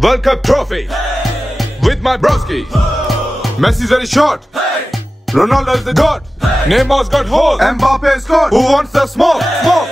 World Cup trophy with my broski. Messi's very short. Ronaldo's the god. Neymar's got holes. Mbappe scored. Who wants the smoke? Smoke.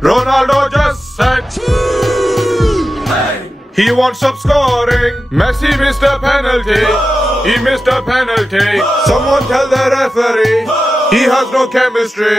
Ronaldo just said. He wants stop scoring. Messi missed a penalty. He missed a penalty. Someone tell the referee he has no chemistry.